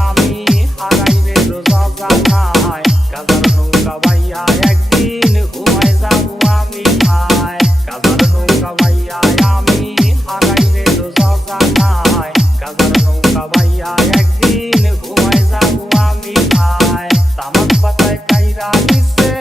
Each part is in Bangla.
আমি হারাইবে রোজানায় কাজার নৌকা বাইয়ায় একদিন ঘুমায় যাব আমি ভাই কাজার নৌকা বাইয়ায় আমি হারাইবে রোজানায় কাজার নৌকা বাইয়ায় একদিন ঘুমায় যাব আমি ভাই তামাক পাতায় কাইরা নিছে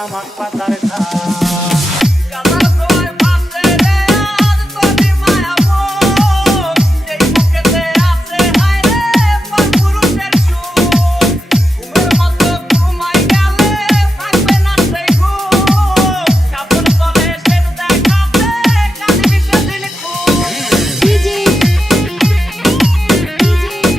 তামাক পাতার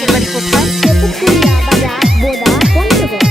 কি বাড়ি কোথায় পুকুরিয়া বাজার বোদা পঞ্চগড়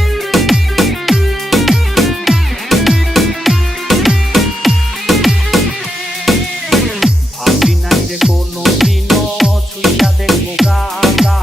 কোনো দিনও ছুইয়া দেখব গাঁদা।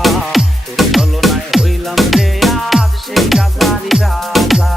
তোর ছলনায় হইলাম রে আজ সেই গাজারি রাজা।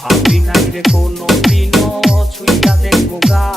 ভাবি নাই যে কোনো দিনও ছুইয়া দেখব গাঁদা।